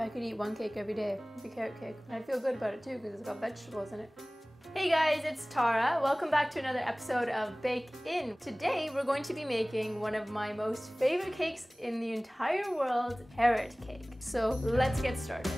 I could eat one cake every day, it'd be carrot cake. And I feel good about it too because it's got vegetables in it. Hey guys, it's Tara. Welcome back to another episode of Bake In. Today we're going to be making one of my most favorite cakes in the entire world, carrot cake. So let's get started.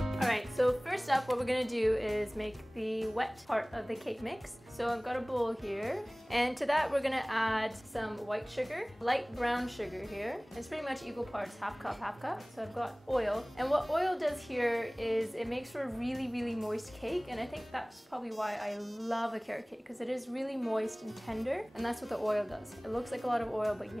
Alright, so first up what we're to do is make the wet part of the cake mix. So I've got a bowl here and to that we're to add some white sugar, light brown sugar here. It's pretty much equal parts, half cup, half cup. So I've got oil and what oil does here is it makes for a really really moist cake and I think that's probably why I love a carrot cake because it is really moist and tender and that's what the oil does. It looks like a lot of oil but you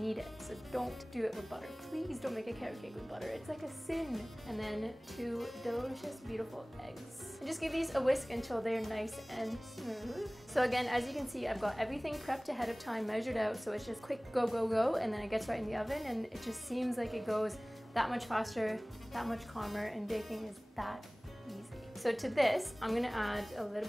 need it so don't do it with butter. Please don't make a carrot cake with butter. It's like a sin. And then two delicious beautiful eggs. Just give these a whisk until they're nice and smooth. So again, as you can see, I've got everything prepped ahead of time, measured out, so it's just quick go, go, go, and then it gets right in the oven, and it just seems like it goes that much faster, that much calmer, and baking is that easy. So to this, I'm gonna add a little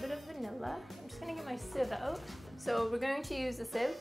bit of vanilla. I'm just gonna get my sieve out. So we're going to use a sieve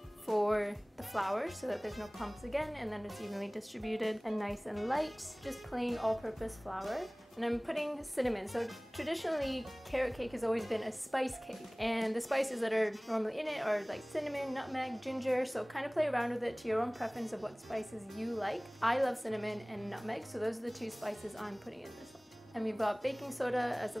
for the flour so that there's no clumps again and then it's evenly distributed and nice and light. Just plain all-purpose flour. And I'm putting cinnamon. So traditionally, carrot cake has always been a spice cake. And the spices that are normally in it are like cinnamon, nutmeg, ginger. So kind of play around with it to your own preference of what spices you like. I love cinnamon and nutmeg, so those are the two spices I'm putting in this one. And we've got baking soda as a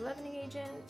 leavening agent.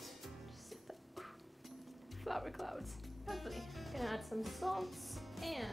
Flour clouds. Lovely. Gonna add some salts and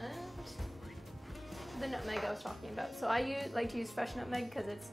the nutmeg I was talking about. So I use, like to use fresh nutmeg because it's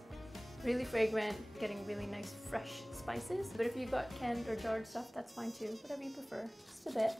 really fragrant, getting really nice fresh spices. But if you've got canned or jarred stuff, that's fine too, whatever you prefer, just a bit.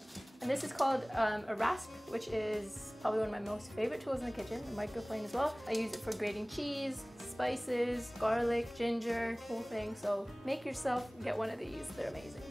And this is called um, a rasp, which is probably one of my most favorite tools in the kitchen, a microplane as well. I use it for grating cheese, spices, garlic, ginger, whole thing. So make yourself get one of these, they're amazing.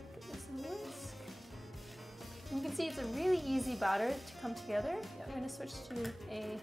You can see it's a really easy batter to come together. I'm gonna switch to a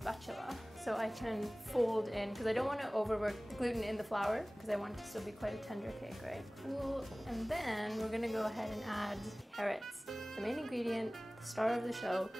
spatula so I can fold in because I don't want to overwork the gluten in the flour because I want it to still be quite a tender cake, right? Cool. And then we're gonna go ahead and add carrots, the main ingredient, the star of the show,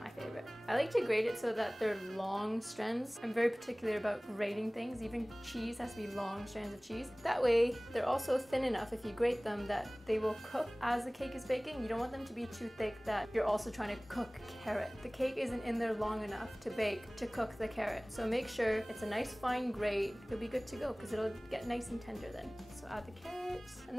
my favorite. I like to grate it so that they're long strands. I'm very particular about grating things. Even cheese has to be long strands of cheese. That way, they're also thin enough if you grate them that they will cook as the cake is baking. You don't want them to be too thick that you're also trying to cook carrot. The cake isn't in there long enough to bake to cook the carrot. So make sure it's a nice fine grate. You'll be good to go because it'll get nice and tender then. So add the carrots. And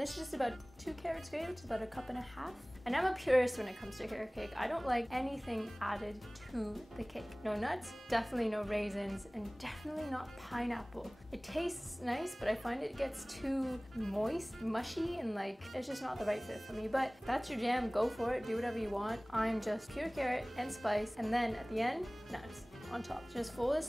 this is just about two carrots grated, about a cup and a half. And I'm a purist when it comes to carrot cake. I don't like anything added to the cake. No nuts, definitely no raisins, and definitely not pineapple. It tastes nice, but I find it gets too moist, mushy, and like, it's just not the right fit for me. But that's your jam, go for it, do whatever you want. I'm just pure carrot and spice, and then at the end, nuts on top. Just fold this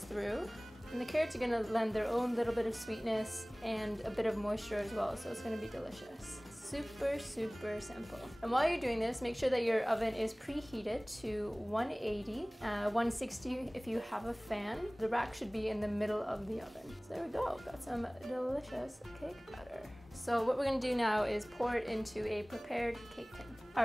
through. And the carrots are gonna lend their own little bit of sweetness and a bit of moisture as well, so it's gonna be delicious super, super simple. And while you're doing this, make sure that your oven is preheated to 180, uh, 160 if you have a fan. The rack should be in the middle of the oven. So there we go, got some delicious cake batter. So what we're gonna do now is pour it into a prepared cake tin. All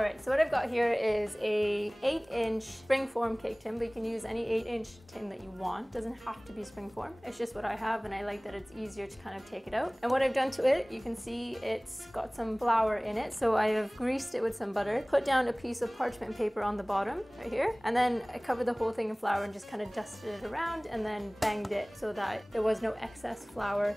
right, so what I've got here is a eight inch springform cake tin, but you can use any eight inch tin that you want. Doesn't have to be springform. It's just what I have and I like that it's easier to kind of take it out. And what I've done to it, you can see it's got some flour in it. So I have greased it with some butter, put down a piece of parchment paper on the bottom right here. And then I covered the whole thing in flour and just kind of dusted it around and then banged it so that there was no excess flour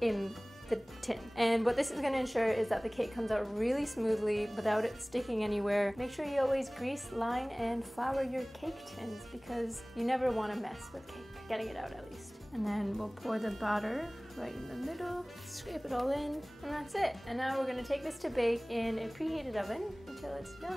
in the tin. And what this is going to ensure is that the cake comes out really smoothly without it sticking anywhere. Make sure you always grease, line, and flour your cake tins because you never want to mess with cake, getting it out at least. And then we'll pour the batter right in the middle, scrape it all in, and that's it. And now we're going to take this to bake in a preheated oven until it's done.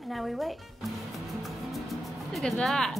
And now we wait. Look at that.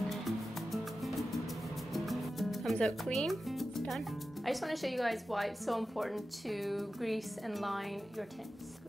Comes out clean, it's done. I just want to show you guys why it's so important to grease and line your tins.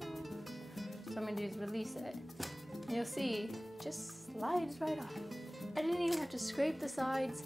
So I'm going to do is release it. And you'll see, it just slides right off. I didn't even have to scrape the sides,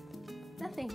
nothing.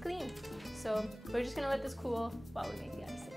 Clean. So we're just going to let this cool while we make the icing.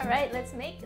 All right, let's make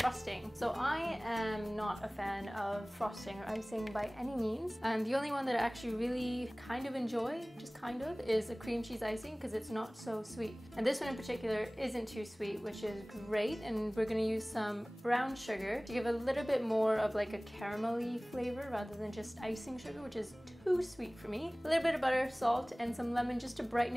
frosting. So I am not a fan of frosting or icing by any means. And the only one that I actually really kind of enjoy, just kind of, is a cream cheese icing because it's not so sweet. And this one in particular isn't too sweet, which is great. And we're gonna use some brown sugar to give a little bit more of like a caramelly flavor rather than just icing sugar, which is too sweet for me. A little bit of butter, salt, and some lemon just to brighten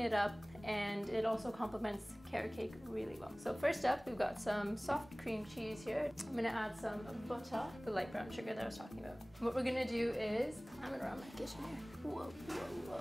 it up and it also complements carrot cake really well. So first up, we've got some soft cream cheese here. I'm gonna add some butter, the light brown sugar that I was talking about. What we're gonna do is, I'm gonna around my kitchen here. Whoa, whoa, whoa.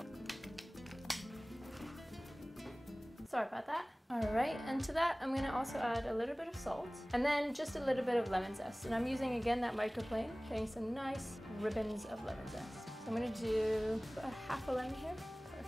Sorry about that. All right, and to that, I'm gonna also add a little bit of salt and then just a little bit of lemon zest. And I'm using, again, that microplane, getting some nice ribbons of lemon zest. So I'm gonna do a half a lemon here,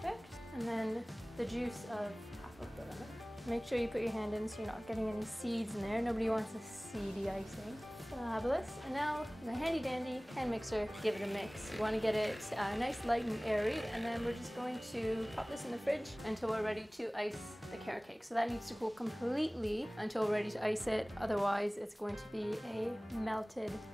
perfect. And then the juice of half of the lemon. Make sure you put your hand in so you're not getting any seeds in there. Nobody wants a seedy icing. Fabulous. And now the handy dandy hand mixer, give it a mix. You want to get it uh, nice, light and airy and then we're just going to pop this in the fridge until we're ready to ice the carrot cake. So that needs to cool completely until we're ready to ice it. Otherwise it's going to be a melted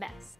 mess.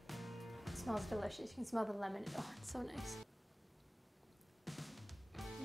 It smells delicious. You can smell the lemon. Oh, it's so nice.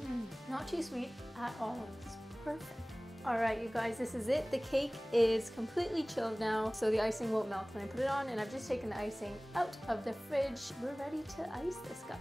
Mm, not too sweet at all. It's perfect. All right, you guys, this is it. The cake is completely chilled now, so the icing won't melt when I put it on, and I've just taken the icing out of the fridge. We're ready to ice this guy.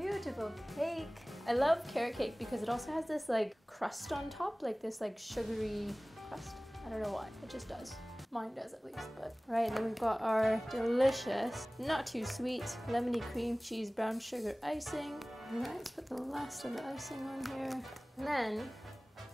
Beautiful cake. I love carrot cake because it also has this like crust on top, like this like sugary crust. I don't know why, it just does. Mine does at least, but. Right, and then we've got our delicious, not too sweet, lemony cream cheese brown sugar icing. All right, let's put the last of the icing on here. And then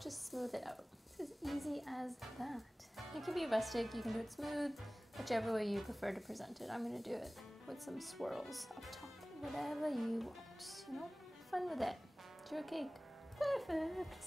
just smooth it out. As easy as that. It can be rustic, you can do it smooth, whichever way you prefer to present it. I'm gonna do it with some swirls up top. Whatever you want, you know? Fun with it. It's your cake. Perfect.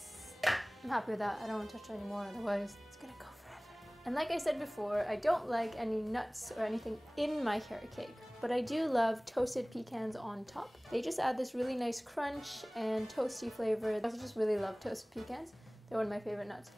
I'm happy with that. I don't want to touch it anymore, otherwise it's gonna go forever. And like I said before, I don't like any nuts or anything in my carrot cake but I do love toasted pecans on top. They just add this really nice crunch and toasty flavor. I also just really love toasted pecans. They're one of my favorite nuts.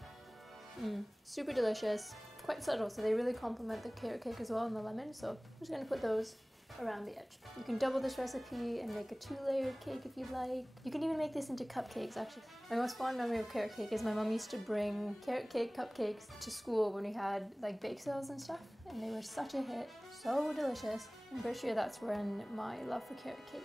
Mm, super delicious, quite subtle, so they really complement the carrot cake as well and the lemon, so I'm just gonna put those around the edge. You can double this recipe and make a two-layered cake if you'd like. You can even make this into cupcakes actually. My most fond memory of carrot cake is my mom used to bring carrot cake cupcakes to school when we had like bake sales and stuff and they were such a hit, so delicious. I'm pretty sure that's when my love for carrot cake.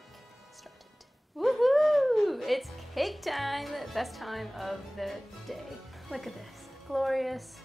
Woohoo! It's cake time! Best time of the day. Look at this. Glorious,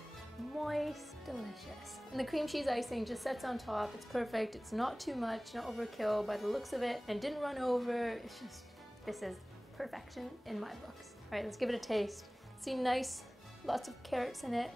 moist, delicious. And the cream cheese icing just sets on top. It's perfect. It's not too much, not overkill by the looks of it, and didn't run over. It's just, this is perfection in my books. All right, let's give it a taste. See, nice, lots of carrots in it.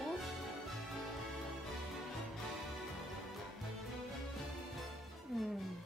All right. Mm.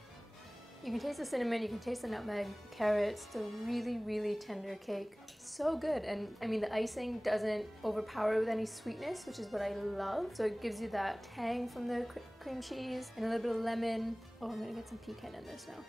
You can taste the cinnamon, you can taste the nutmeg, carrots, a really, really tender cake so good. And I mean, the icing doesn't overpower with any sweetness, which is what I love. So it gives you that tang from the cr cream cheese and a little bit of lemon. Oh, I'm gonna get some pecan in this now.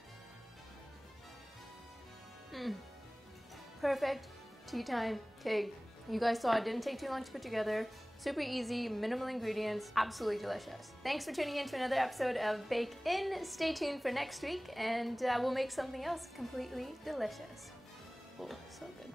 Mmm. Perfect tea time cake. You guys saw it didn't take too long to put together. Super easy, minimal ingredients, absolutely delicious. Thanks for tuning in to another episode of Bake In. Stay tuned for next week and uh, we'll make something else completely delicious. Oh, so good.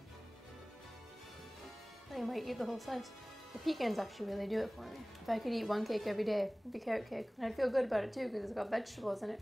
I might eat the whole slice. The pecans actually really do it for me. If I could eat one cake every day, it'd be carrot cake. And I'd feel good about it too because it's got vegetables in it.